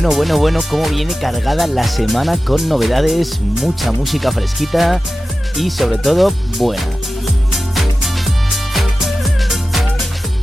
Bueno, bueno, bueno, cómo viene cargada la semana con novedades, mucha música fresquita y sobre todo buena.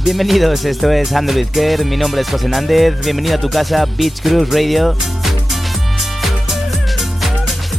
Bienvenidos, esto es Android Care, mi nombre es José Nández, bienvenido a tu casa Beach Cruise Radio.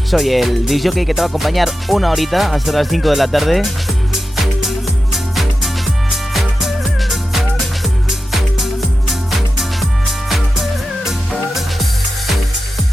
Soy el DJ que te va a acompañar una horita hasta las 5 de la tarde.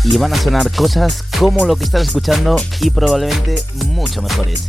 Y van a sonar cosas como lo que estás escuchando y probablemente mucho mejores.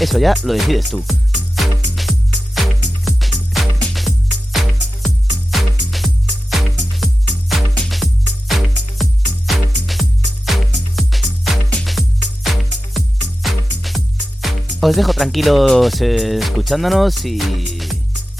Eso ya lo decides tú. Os dejo tranquilos eh, escuchándonos y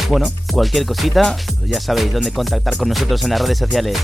bueno, cualquier cosita, ya sabéis dónde contactar con nosotros en las redes sociales.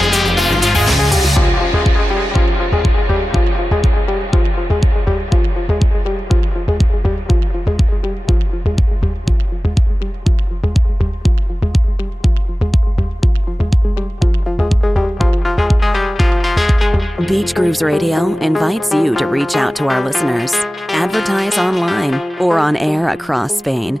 Radio invites you to reach out to our listeners, advertise online, or on air across Spain.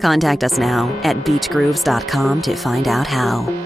Contact us now at beachgrooves.com to find out how.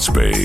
Space.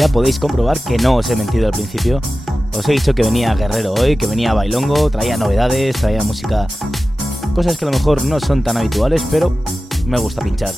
Ya podéis comprobar que no os he mentido al principio. Os he dicho que venía guerrero hoy, que venía bailongo, traía novedades, traía música, cosas que a lo mejor no son tan habituales, pero me gusta pinchar.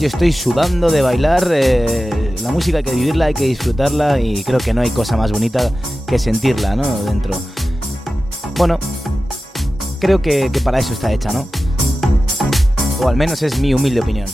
Yo estoy sudando de bailar, eh, la música hay que vivirla, hay que disfrutarla y creo que no hay cosa más bonita que sentirla ¿no? dentro. Bueno, creo que, para eso está hecha, ¿no? O al menos es mi humilde opinión.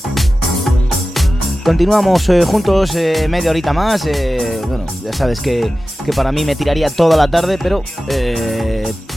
Continuamos eh, juntos eh, media horita más. Eh, bueno, ya sabes que, que, para mí me tiraría toda la tarde, pero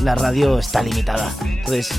la radio está limitada. Entonces,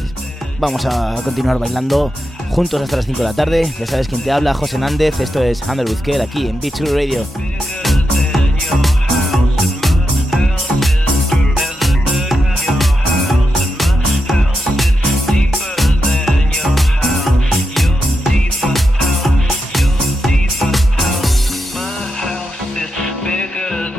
vamos a continuar bailando juntos hasta las 5 de la tarde. Ya sabes quién te habla, José Nández. Esto es Handle with Care aquí en Beach Radio.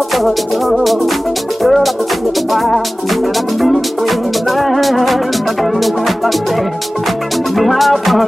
love to go. Girl, I can see and I can see between the lines. I got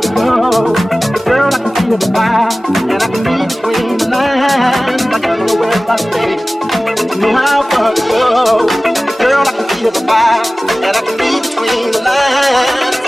to go. Girl, I can see the and I can see between the lines. I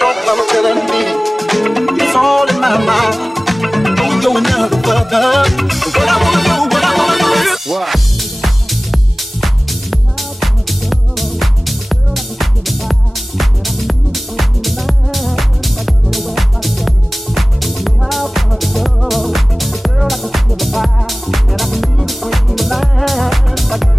got no. It's all in my mind. Another I.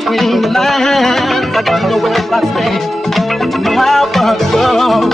between the lines. Like you know where I stand. You know how far to go.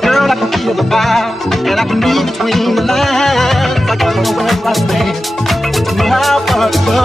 Girl, I can feel the fire, and I can read between the lines. Like you know where I stand. You know how far to go.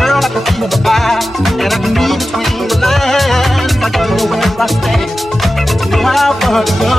Girl, I can feel the fire, and I can read between the lines. Like you know where I stand. You know how far to go.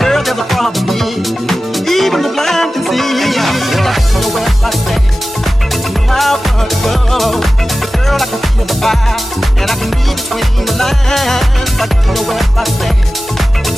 Girl, there's a problem me. Even the blind can see. Like you know where I stand. You know how far to go. I can feel the fire, and I can read between the lines. Like you know where I stand.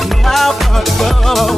You know how far to go.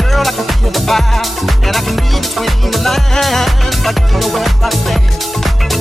Girl, I can feel the fire, and I can read between the lines. Like you know where I stand.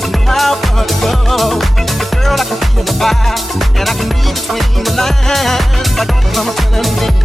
You know how far to go. Girl, I can feel the fire, and I can read between the lines. Like don't come telling me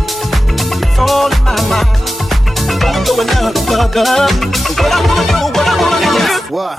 it's all in my mind. Don't go another further. What I wanna do, what I wanna do what.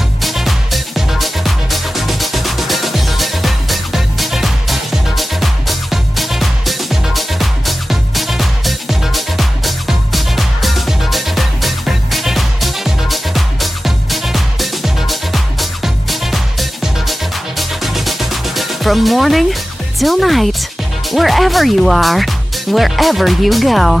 you are, wherever you go.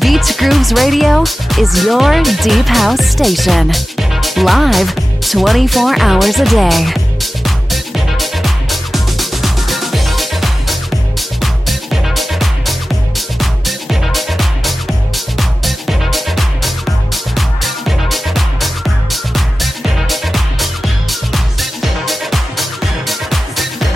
Beach Grooves Radio is your deep house station. Live 24 hours a day.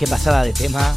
Qué pasada de tema.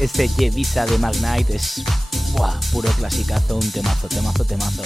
Este Visa de Magnite es puro clasicazo, un temazo, temazo, temazo.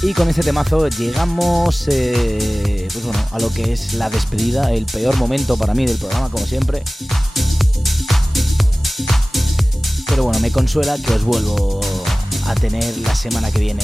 Y con ese temazo llegamos eh, pues bueno, a lo que es la despedida, el peor momento para mí del programa, como siempre. Bueno, me consuela que os vuelvo a tener la semana que viene.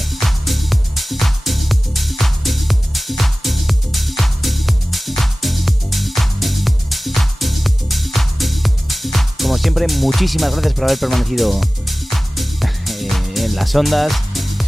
Como siempre, muchísimas gracias por haber permanecido eh, en las ondas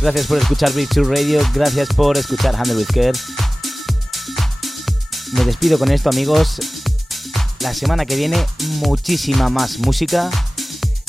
Gracias por escuchar Big Radio, gracias por escuchar Handle with Care. Me despido con esto, amigos. La semana que viene, muchísima más música.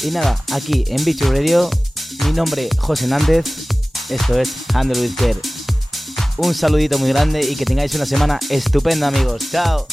Y nada, aquí en Big Radio, mi nombre José Nández. Esto es Handle with Care. Un saludito muy grande y que tengáis una semana estupenda, amigos. Chao.